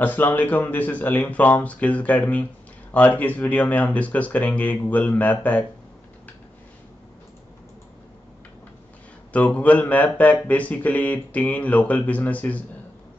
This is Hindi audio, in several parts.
अस्सलाम वालेकुम this is Aleem from skills academy आज की इस वीडियो में हम डिस्कस करेंगे गूगल मैप पैक तो गूगल मैप पैक बेसिकली तीन लोकल बिजनेसेस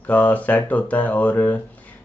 का सेट होता है और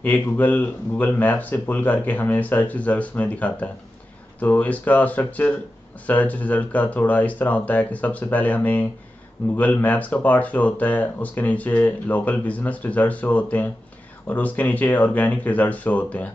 ये गूगल गूगल मैप से पुल करके हमें सर्च रिजल्ट्स में दिखाता है। तो इसका स्ट्रक्चर सर्च रिज़ल्ट का थोड़ा इस तरह होता है कि सबसे पहले हमें गूगल मैप्स का पार्ट शो होता है, उसके नीचे लोकल बिज़नेस रिज़ल्ट शो होते हैं। और उसके नीचे ऑर्गेनिक रिज़ल्ट शो होते हैं।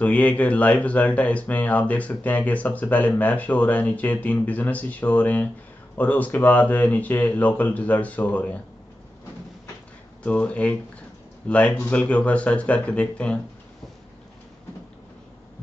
तो ये एक लाइव रिज़ल्ट है, इसमें आप देख सकते हैं कि सबसे पहले मैप शो हो रहा है, नीचे तीन बिज़नेस शो हो रहे हैं और उसके बाद नीचे लोकल रिज़ल्ट शो हो रहे हैं। तो एक लाइव गूगल के ऊपर सर्च करके देखते हैं।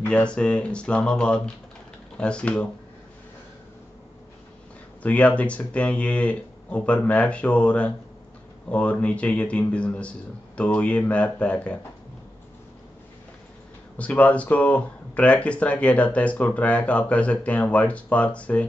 जैसे इस्लामाबाद एस तो ये आप देख सकते हैं, ये ऊपर मैप शो हो रहा है। और नीचे ये तीन बिज़नेस तो ये मैप पैक है। उसके बाद इसको ट्रैक किस तरह किया जाता है, इसको ट्रैक आप कर सकते हैं वाइट स्पार्क से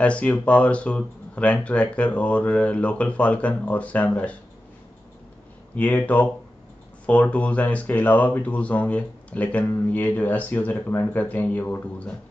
S Power Suite Rank Tracker और लोकल फाल्कन और सैम रश ये टॉप फोर टूल्स हैं। इसके अलावा भी टूल्स होंगे, लेकिन ये जो एस रिकमेंड करते हैं, ये वो टूल्स हैं।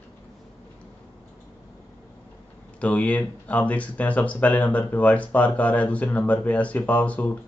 तो ये आप देख सकते हैं, सबसे पहले नंबर पे वाइट स्पार्क आ रहा है, दूसरे नंबर पे एस पावर सूट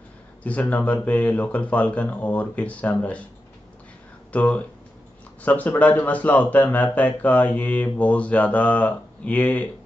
तीसरे नंबर पे लोकल फाल्कन और फिर सैमरश तो सबसे बड़ा जो मसला होता है मैप पैक का, ये बहुत ज़्यादा, ये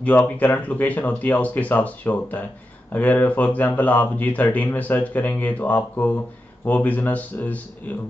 जो आपकी करंट लोकेशन होती है, उसके हिसाब से शो होता है। अगर फॉर एग्जांपल आप जी थर्टीन में सर्च करेंगे तो आपको वो बिज़नेस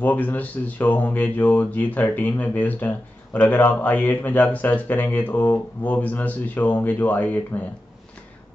वो बिज़नेस शो होंगे जो जी थर्टीन में बेस्ड हैं। और अगर आप आई एट में जाकर सर्च करेंगे तो वो बिज़नेस शो होंगे जो आई एट में है।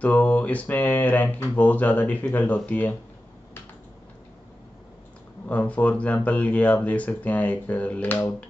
तो इसमें रैंकिंग बहुत ज़्यादा डिफ़िकल्ट होती है। फॉर एग्ज़ाम्पल ये आप देख सकते हैं एक लेआउट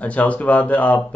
अच्छा उसके बाद आप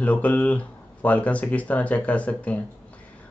लोकल फाल्कन से किस तरह चेक कर सकते हैं?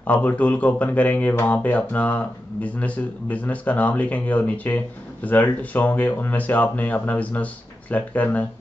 आप टूल को ओपन करेंगे, वहाँ पे अपना बिज़नेस बिज़नेस का नाम लिखेंगे और नीचे रिज़ल्ट शो होंगे। उनमें से आपने अपना बिज़नेस सेलेक्ट करना है।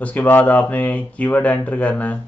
उसके बाद आपने कीवर्ड एंटर करना है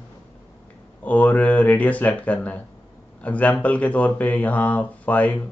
और रेडियस सेलेक्ट करना है। एग्ज़ाम्पल के तौर पे यहाँ फाइव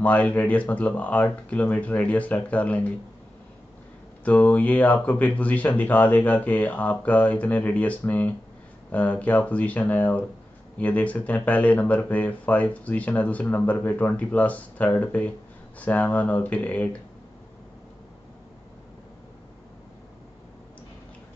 माइल रेडियस मतलब आठ किलोमीटर रेडियस सेलेक्ट कर लेंगे। तो ये आपको फिर पोजीशन दिखा देगा कि आपका इतने रेडियस में आ, क्या पोजीशन है और ये देख सकते हैं पहले नंबर पे फाइव पोजीशन है दूसरे नंबर पे ट्वेंटी प्लस थर्ड पे सेवन और फिर एट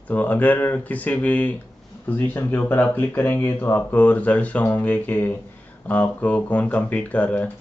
तो अगर किसी भी पोजीशन के ऊपर आप क्लिक करेंगे तो आपको रिज़ल्ट शो होंगे कि आपको कौन कम्पीट कर रहा है।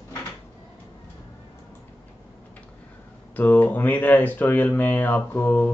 तो उम्मीद है इस ट्यूटोरियल में आपको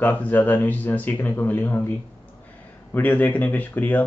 काफ़ी ज़्यादा न्यू चीज़ें सीखने को मिली होंगी। वीडियो देखने का शुक्रिया।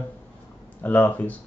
अल्लाह हाफिज़।